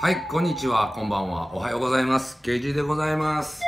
はい、こんにちは、こんばんは、おはようございます。KG でございます。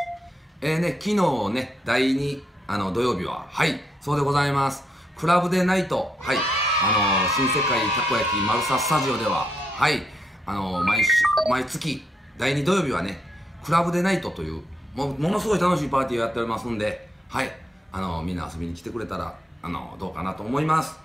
えーね、昨日ね、第2、あの、土曜日は、はい、そうでございます。クラブでナイト、はい、あの新世界たこ焼きマルサスタジオでは、はい、あの毎週、毎月、第2土曜日はね、クラブでナイトという、もものすごい楽しいパーティーをやっておりますんで、はい、あのみんな遊びに来てくれたら、あのどうかなと思います。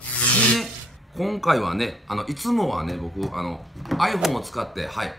でね、今回はね、あのいつもはね、僕、あの iPhone を使って、はい、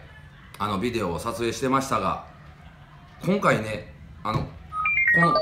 あのビデオを撮影してましたが、今回ね、あのこの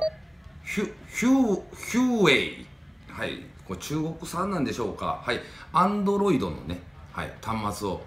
ヒュヒュヒューウェイ、はい、これ中国産なんでしょうか、はい、アンドロイドのね、はい、端末を、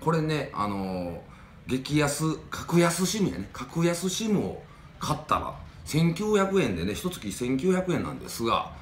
これね、あのー激安、格安 SIM やね、格安 SIM を買ったら、1900円でね、一月1900円なんですが、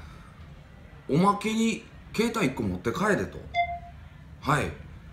おまけに携帯1個持って帰れと。はい。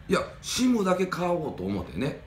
いや、SIM だけ買おうと思ってね、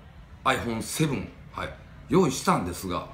iPhone7、はい、用意したんですが、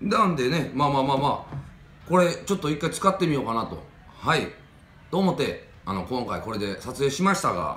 なんでね、まあまあまあまあ、これちょっと一回使ってみようかなと。はい。と思って、あの、今回これで撮影しましたが、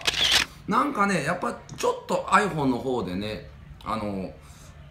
なんかね、やっぱちょっと iPhone の方でね、あの、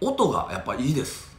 音がやっぱいいです。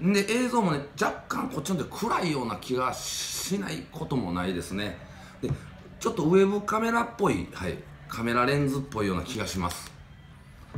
で、映像もね、若干こっちので暗いような気がしないこともないですね。で、ちょっとウェブカメラっぽい、はい、カメラレンズっぽいような気がします。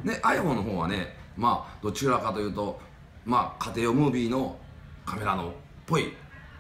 で iPhone の方はねまあどちらかというとまあ家庭用ムービーのカメラのっぽい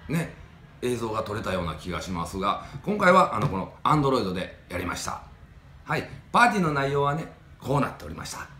ね映像が撮れたような気がしますが今回はあのこの Android でやりましたはいパーティーの内容はねこうなっておりました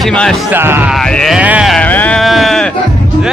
来ました。イエーイ。イエ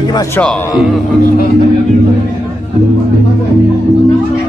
行きましょう。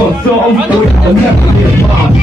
So I'm gonna let it go.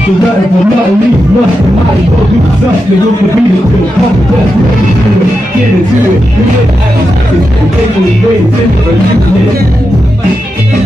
No matter what, not even close to my soul. We're destined to be together, come what may. Get into it, we're gonna act like we're taking the bait. But you know, we're gonna get it.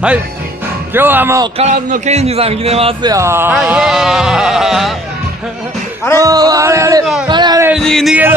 はい。今日はもうカラスのケンジさん来てますよ。はいあれもうあれあれあれあれ。逃げる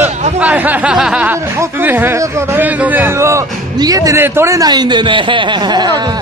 逃げてね取れない。んでね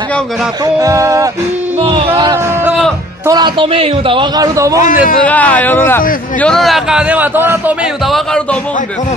違うんかなトあーもうあでもトラとメイン歌わかると思うんですがはい。世の中世の中ではトラとメイン歌わかると思うんですが。は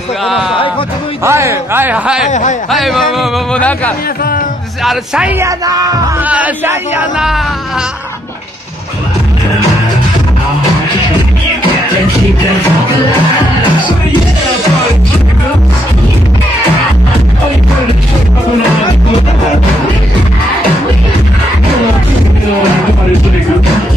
いはいはいはい。はいはいはい。はいもうもうもうもうなんか皆さんあれシャ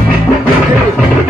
Deus.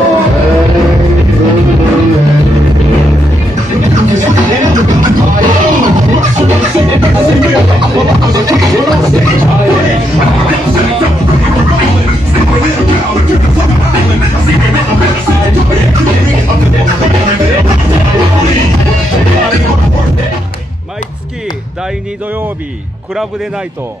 毎月第2土曜日クラブでないと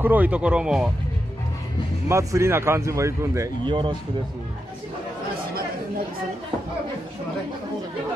黒いところも祭りな感じもいくんでよろしくです。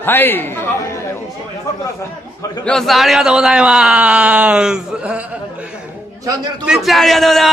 はい。よっさん、ありがとうございます。チャンネル登録。っちゃ、ありがとうござい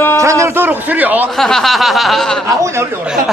ます。チャンネル登録してるよ。青になるよ、俺。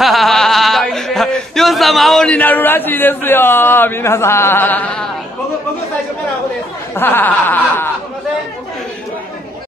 さんも青になるらしいですよ、皆さん。僕、僕最初から青です。すみません。